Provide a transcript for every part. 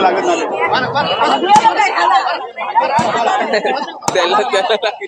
लागत नाही. त्याला त्याला लागेल.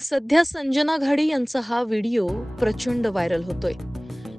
सध्या संजना घाडी यांचा हा व्हिडिओ प्रचंड व्हायरल होतोय.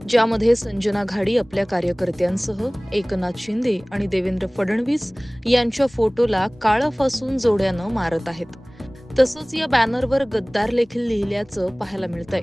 ज्यामध्ये संजना घाडी आपल्या कार्यकर्त्यांसह एकनाथ शिंदे आणि देवेंद्र फडणवीस यांच्या फोटोला काळं फासून जोड्यानं मारत आहेत. तसंच या बॅनरवर गद्दार देखील लिहिल्याचं पाहायला मिळतंय.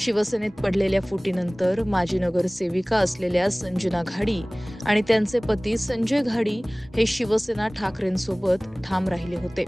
शिवसेनेत पडलेल्या फुटीनंतर माजी नगरसेविका असलेल्या संजना घाडी आणि त्यांचे पती संजय घाडी हे शिवसेना ठाकरेंसोबत ठाम राहिले होते.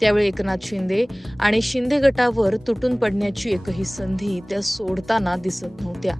त्यावेळी एकनाथ शिंदे आणि शिंदे गटावर तुटून पडण्याची एकही संधी त्या सोडताना दिसत नव्हत्या.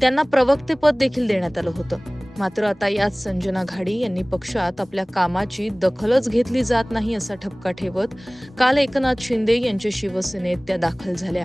त्यांना प्रवक्तेपद देखील देण्यात आलं होतं. मात्र आता याच संजना घाडी यांनी पक्षात आपल्या कामाची दखलच घेतली जात नाही असा ठपका ठेवत काल एकनाथ शिंदे यांच्या शिवसेनेत त्या दाखल झाल्या.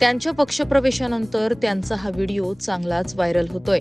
त्यांच्या पक्षप्रवेशानंतर त्यांचा हा व्हिडिओ चांगलाच व्हायरल होतोय.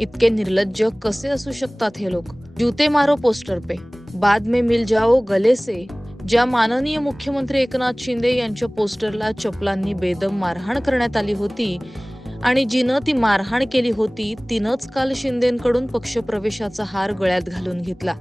इतके निर्लज्ज कसे असू शकतात हे लोक? जूते मारो पोस्टर पे. बाद में मिल जाओ गले से. ज्या माननीय मुख्यमंत्री एकनाथ शिंदे यांच्या पोस्टरला चपलांनी बेदम मारहाण करण्यात आली होती आणि जिनं ती मारहाण केली होती तिनंच काल शिंदेकडून पक्षप्रवेशाचा हार गळ्यात घालून घेतला.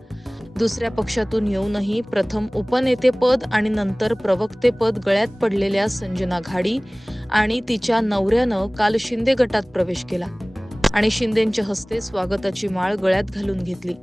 दुसऱ्या पक्षातून येऊनही प्रथम उपनेतेपद आणि नंतर प्रवक्तेपद गळ्यात पडलेल्या संजना घाडी आणि तिच्या नवऱ्यानं काल शिंदे गटात प्रवेश केला. आणि शिंदेच्या हस्ते स्वागताची माळ गळ्यात घालून घेतली.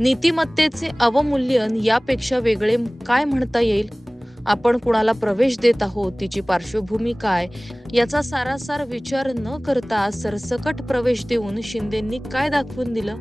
नीतिमत्तेचे अवमूल्यन यापेक्षा वेगळे काय म्हणता येईल? आपण कुणाला प्रवेश देत आहोत? तिची पार्श्वभूमी काय? याचा सारासार विचार न करता सरसकट प्रवेश देऊन शिंदेंनी काय दाखवून दिलं?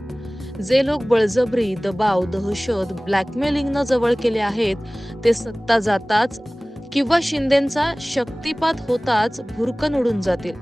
जे लोक बळजबरी दबाव दहशत ब्लॅकमेलिंगनं जवळ केले आहेत ते सत्ता जाताच किंवा शिंदेचा शक्तिपात होताच भुरकन उडून जातील.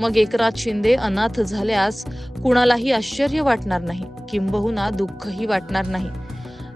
मग एकनाथ शिंदे अनाथ झाल्यास कुणालाही आश्चर्य वाटणार नाही किंबहुना दुःखही वाटणार नाही.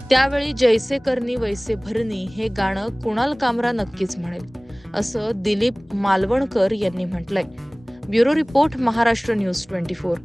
त्यावेळी जैसे करणी वैसे भरणी हे गाणं कुणाल कामरा नक्कीच म्हणेल असं दिलीप मालवणकर यांनी म्हटलंय. Bureau report Maharashtra news twenty four.